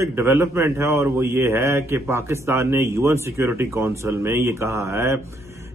एक डेवलपमेंट है और वो ये है कि पाकिस्तान ने यूएन सिक्योरिटी काउंसिल में ये कहा है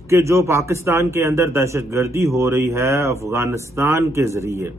कि जो पाकिस्तान के अंदर दहशतगर्दी हो रही है अफ़गानिस्तान के ज़रिए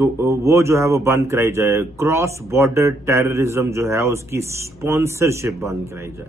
वो जो है वो बंद कराई जाए। क्रॉस बॉर्डर टेररिज्म जो है उसकी स्पॉन्सरशिप बंद कराई जाए।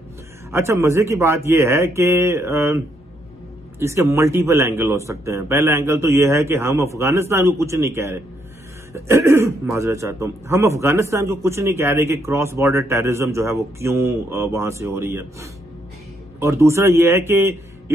अच्छा मज़े की बात यह है कि इसके मल्टीपल एंगल हो सकते हैं। पहला एंगल तो यह है कि हम अफ़गानिस्तान को कुछ नहीं कह रहे। माजरा चाहता हूँ। हम अफ़गानिस्तान को कुछ नहीं कह रहे कि क्रॉस बॉर्डर टेररिज्म जो है वो क्यों वहाँ से हो रही है। और दूसरा ये है कि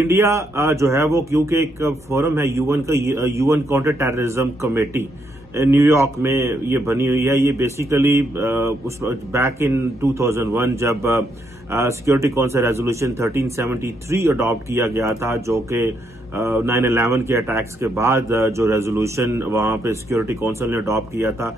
इंडिया जो है वो क्योंकि एक फोरम है यूएन का UN counter terrorism committee New York में ये बनी हुई है। ये बेसिकली उस बैक इन 2001 जब सिक्योरिटी काउंसिल रेजोल्यूशन 1373 अडॉप्ट किया गया था, जो कि नाइन अलेवन के अटैक्स के बाद जो रेजोल्यूशन वहाँ पे सिक्योरिटी काउंसिल ने अडॉप्ट किया था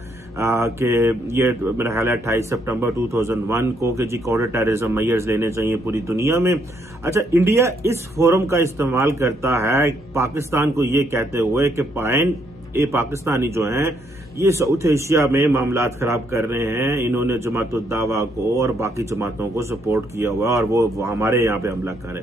कि ये मेरा ख्याल है अट्ठाईस सितंबर 2001 को कि जी काउंटर टेररिज्म मैयर्स लेने चाहिए पूरी दुनिया में। अच्छा इंडिया इस फोरम का इस्तेमाल करता है, पाकिस्तान को ये कहते हुए कि पायन, ये पाकिस्तानी जो हैं, ये साउथ एशिया में मामला खराब कर रहे हैं। इन्होंने जमातुद्दावा को और बाकी जमातों को सपोर्ट किया हुआ और वो हमारे यहाँ पे हमला करे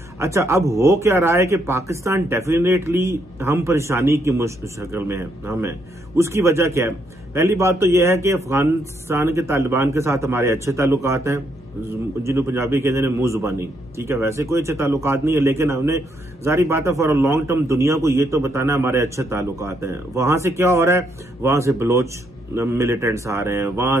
अच्छा अब हो क्या रहा है कि पाकिस्तान डेफिनेटली हम परेशानी की शक्ल में है, हमें। उसकी वजह क्या है? पहली बात तो यह है कि अफ़गानिस्तान के तालिबान के साथ हमारे अच्छे ताल्लुकात हैं जिन्होंने पंजाबी कहते हैं मुँह जुबानी। ठीक है, वैसे कोई अच्छे ताल्लुकात नहीं है, लेकिन हमने जारी बात है फॉर अ लॉन्ग टर्म दुनिया को ये तो बताना हमारे अच्छे ताल्लुकात हैं। वहाँ से क्या हो रहा है? वहाँ से बलोच मिलिटेंट्स आ रहे हैं, वहाँ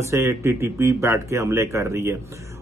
से टीटीपी बैठ के हमले कर रही है।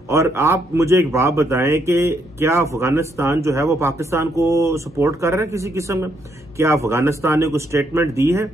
और आप मुझे एक बात बताएँ कि क्या अफ़गानिस्तान जो है वो पाकिस्तान को सपोर्ट कर रहा है किसी किस्म में? क्या अफ़गानिस्तान ने कोई स्टेटमेंट दी है?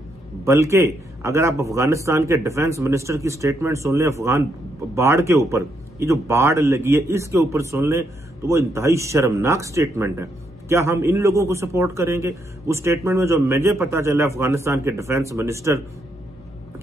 बल्कि अगर आप अफ़गानिस्तान के डिफेंस मिनिस्टर की स्टेटमेंट सुन लें, अफगान बाढ़ के ऊपर, ये जो बाढ़ लगी है, इसके ऊपर सुन लें तो वो इंतहाई शर्मनाक स्टेटमेंट है। क्या हम इन लोगों को सपोर्ट करेंगे? उस स्टेटमेंट में जो मुझे पता चला, अफ़गानिस्तान के डिफेंस मिनिस्टर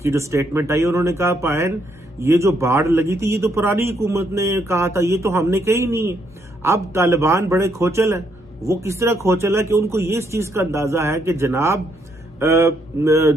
की जो स्टेटमेंट आई, उन्होंने कहा पायन ये जो बाढ़ लगी थी, ये तो पुरानी हुकूमत ने कहा था, ये तो हमने कही नहीं है। अब तालिबान बड़े खोचल है। वो किस तरह खोचल है कि उनको ये इस चीज़ का अंदाज़ा है कि जनाब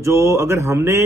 जो अगर हमने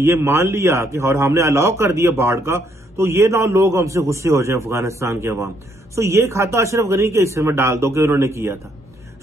ये मान लिया कि और हमने अलाउ कर दिया बाढ़ का तो ये ना लोग हमसे गुस्से हो जाए अफ़गानिस्तान के अवाम। सो ये खाता अशरफ गनी के हिस्से में डाल दो कि उन्होंने किया था।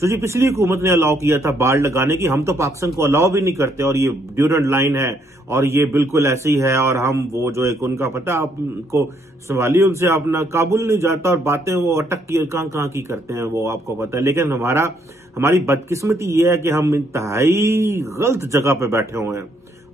सो जी, पिछली हुकूमत ने अलाउ किया था बाढ़ लगाने की। हम तो पाकिस्तान को अलाउ भी नहीं करते और ये ड्यूरेंट लाइन है और ये बिल्कुल ऐसे ही और हम वो जो एक उनका पता आपको सवाली उनसे अपना काबुल नहीं जाता और बातें वो अटक की कहाँ कहाँ की करते हैं वो आपको पता है। लेकिन हमारा, हमारी बदकिस्मती ये है कि हम इंतहाई गलत जगह पे बैठे हुए हैं।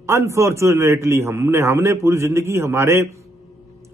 अनफॉर्चुनेटली हमने हमने पूरी ज़िंदगी हमारे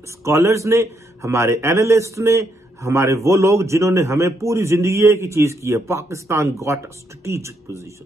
स्कॉलर्स ने, हमारे एनालिस्ट ने हमारे वो लोग जिन्होंने हमें पूरी ज़िंदगी एक ही चीज़ की है, Pakistan got strategic position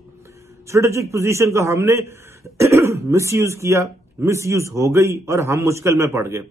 strategic position को हमने मिसयूज किया मिसयूज हो गई और हम मुश्किल में पड़ गए।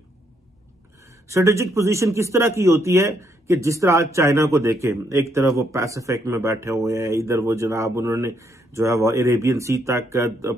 स्ट्रेटेजिक पोजीशन किस तरह की होती है कि जिस तरह आज चाइना को देखें, एक तरफ़ वो पैसिफिक में बैठे हुए हैं, इधर वो जनाब उन्होंने जो है वो अरेबियन सी तक,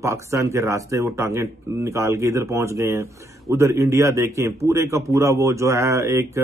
पाकिस्तान के रास्ते वो टांगे निकाल के इधर पहुँच गए हैं। उधर इंडिया देखें, पूरे का पूरा वो जो है एक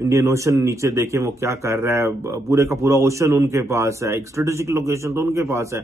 इंडियन ओशन नीचे देखें, वो क्या कर रहा है? पूरे का पूरा ओशन उनके पास है, एक स्ट्रेटेजिक लोकेशन तो उनके पास है।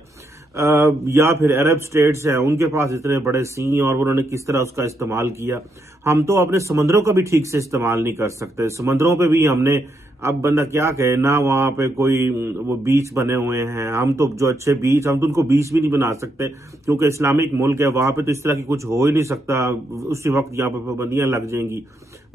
या फिर अरब स्टेट्स हैं, उनके पास इतने बड़े सी और उन्होंने किस तरह उसका इस्तेमाल किया। हम तो अपने समंदरों का भी ठीक से इस्तेमाल नहीं कर सकते। समंदरों पे भी हमने, अब बंदा क्या कहे, ना वहाँ पे कोई, वो बीच बने हुए हैं। हम तो जो अच्छे बीच हम तो उनको बीच भी नहीं बना सकते, क्योंकि इस्लामिक मुल्क है, वहाँ पे तो इस तरह की कुछ हो ही नहीं सकता। उसी वक्त यहाँ पे पाबंदियाँ लग जाएँगी।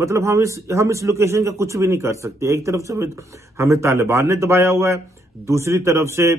मतलब हम इस हम इस लोकेशन का कुछ भी नहीं कर सकते। एक तरफ़ से हमें हमें तालिबान ने दबाया हुआ है, दूसरी तरफ़ से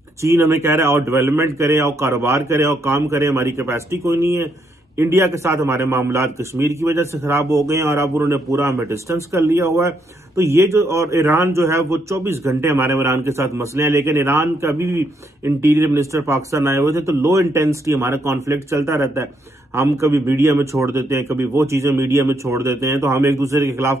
चीन हमें कह रहा है और डेवलपमेंट करें और कारोबार करें और काम करें, हमारी कैपेसिटी कोई नहीं है। इंडिया के साथ हमारे मामला कश्मीर की वजह से खराब हो गए हैं और अब उन्होंने पूरा हमें डिस्टेंस कर लिया हुआ है। तो ये जो और ईरान जो है, वो 24 घंटे हमारे ईरान के साथ मसले हैं, लेकिन ईरान का भी इंटीरियर मिनिस्टर पाकिस्तान आए हुए थे तो लो इंटेंसिटी हमारा कॉन्फ्लिक्ट चलता रहता है। हम कभी मीडिया में छोड़ देते हैं, कभी वो चीज़ें मीडिया में छोड़ देते हैं तो हम एक दूसरे के खिलाफ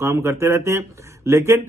काम करते रहते हैं। लेकिन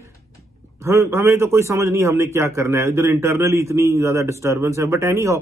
हम, हमें तो कोई समझ नहीं, हमने क्या करना है। इधर इंटरनली इतनी ज़्यादा डिस्टर्बेंस है बट एनी हाउ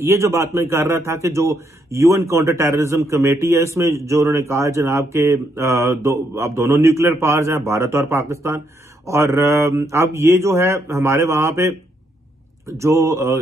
ये जो बात मैं कर रहा था कि जो यूएन काउंटर टेररिज्म कमेटी है, इसमें जो उन्होंने कहा जनाब के दो, अब दोनों न्यूक्लियर पावर्स हैं, भारत और पाकिस्तान। और अब ये जो है, हमारे वहाँ पे जो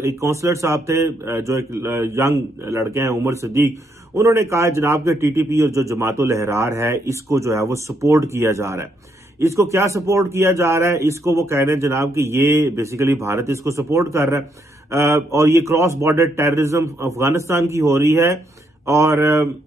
एक काउंसलर साहब थे जो एक यंग लड़के हैं, उमर सदीक उन्होंने कहा जनाब के टीटीपी और जो जमातो लहरार है, इसको जो है वो सपोर्ट किया जा रहा है। इसको क्या सपोर्ट किया जा रहा है? इसको वो कह रहे हैं जनाब कि ये बेसिकली भारत इसको सपोर्ट कर रहा है। और ये क्रॉस बॉर्डर टेररिज्म अफ़गानिस्तान की हो रही है। और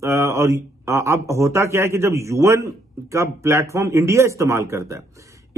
और अब होता क्या है कि जब यूएन का प्लेटफॉर्म इंडिया इस्तेमाल करता है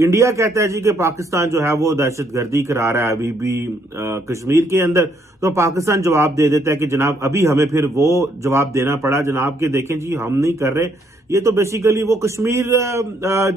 इंडिया कहता है जी कि पाकिस्तान जो है वो दहशतगर्दी करा रहा है अभी भी आ, कश्मीर के अंदर। तो पाकिस्तान जवाब दे देता है कि जनाब अभी हमें फिर वो जवाब देना पड़ा। जनाब के देखें जी हम नहीं कर रहे। ये तो बेसिकली वो कश्मीर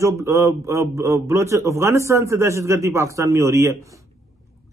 जो बलोच अफ़गानिस्तान से दहशतगर्दी पाकिस्तान में हो रही है।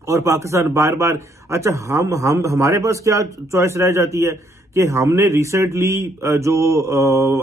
और पाकिस्तान बार बार अच्छा हम हम हमारे पास क्या चॉइस रह जाती है? कि हमने रिसेंटली जो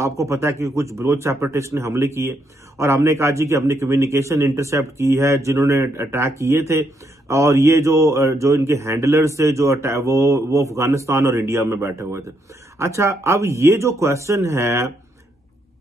आपको पता है कि कुछ बलोच सेपरेटिस्ट ने हमले किए। और हमने कहा जी कि हमने कम्युनिकेशन इंटरसेप्ट की है, जिन्होंने अटैक किए थे। और ये जो जो इनके हैंडलर्स थे, जो वो वो अफ़गानिस्तान और इंडिया में बैठे हुए थे। अच्छा अब ये जो क्वेश्चन है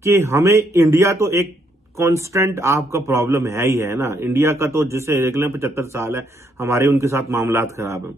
कि हमें इंडिया तो एक कांस्टेंट आपका प्रॉब्लम है ही है ना। इंडिया का तो जिसे देख लें, पचहत्तर साल है, हमारे उनके साथ मामला खराब है।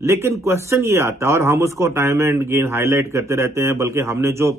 लेकिन क्वेश्चन ये आता है और हम उसको टाइम एंड गेन हाईलाइट करते रहते हैं, बल्कि हमने जो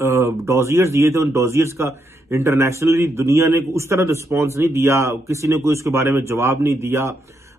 डोजियर्स दिए थे, उन डॉजियर्स का इंटरनेशनली दुनिया ने उस तरह रिस्पॉन्स नहीं दिया, किसी ने कोई उसके बारे में जवाब नहीं दिया।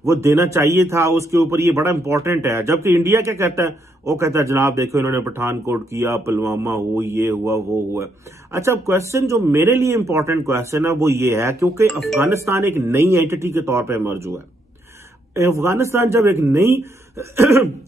वो देना चाहिए था, उसके ऊपर ये बड़ा इंपॉर्टेंट है। जबकि इंडिया क्या कहता है? वो कहता है, जनाब, देखो, इन्होंने पठानकोट किया, पुलवामा हो, ये हुआ, वो हुआ। अच्छा क्वेश्चन जो मेरे लिए इंपॉर्टेंट क्वेश्चन है, वो ये है, क्योंकि अफ़गानिस्तान एक नई एंटिटी के तौर पर इमर्ज हुआ है। अफ़गानिस्तान जब एक नई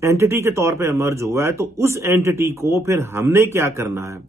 एंटिटी के तौर पर इमर्ज हुआ है तो उस एंटिटी को फिर हमने क्या करना है?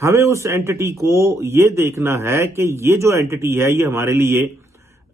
हमें उस एंटिटी को ये देखना है कि ये जो एंटिटी है ये हमारे लिए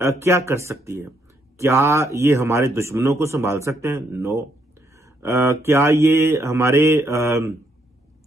आ, क्या कर सकती है? क्या ये हमारे दुश्मनों को संभाल सकते हैं? नो क्या ये हमारे आ,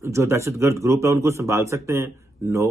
जो दहशतगर्द ग्रुप है उनको संभाल सकते हैं? नो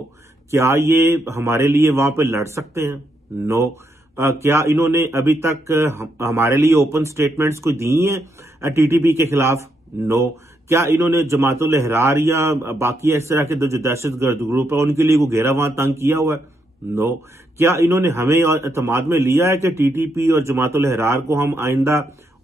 क्या ये हमारे लिए वहाँ पर लड़ सकते हैं? नो क्या इन्होंने अभी तक हमारे लिए ओपन स्टेटमेंट्स कोई दी हैं टीटीपी के खिलाफ? नो क्या इन्होंने जमात लहरार या बाकी इस तरह के जो दहशत गर्द ग्रुप है, उनके लिए वो घेरा वहाँ तंग किया हुआ है? नो क्या इन्होंने हमें और अतमाद में लिया है कि टीटीपी और जमात लहरार को हम आइंदा,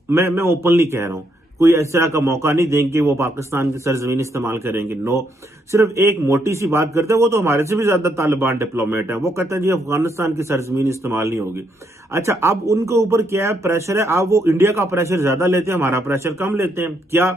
मैं मैं ओपनली कह रहा हूँ, कोई इस तरह का मौका नहीं देंगे, वो पाकिस्तान की सरजमीन इस्तेमाल करेंगे? नो सिर्फ़ एक मोटी सी बात करते हैं, वो तो हमारे से भी ज़्यादा तालिबान डिप्लोमेट है। वो कहते हैं जी, अफ़गानिस्तान की सरजमीन इस्तेमाल नहीं होगी। अच्छा अब उनके ऊपर क्या है? प्रेशर है? अब वो इंडिया का प्रेशर ज़्यादा लेते हैं, हमारा प्रेशर कम लेते हैं। क्या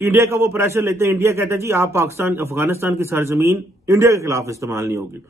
इंडिया का वो प्रेशर लेते हैं। इंडिया कहता है, जी, आप पाकिस्तान, अफ़गानिस्तान की सरजमीन इंडिया के खिलाफ इस्तेमाल नहीं होगी।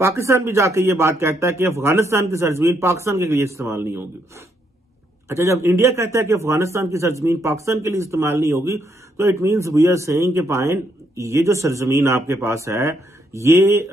पाकिस्तान भी जाकर ये बात कहता है कि अफ़गानिस्तान की सरजमीन पाकिस्तान के लिए इस्तेमाल नहीं होगी। अच्छा जब इंडिया कहता है कि अफ़गानिस्तान की सरजमीन पाकिस्तान के लिए इस्तेमाल नहीं होगी तो it means we are saying कि पाइन ये जो सरजमीन आपके पास है, ये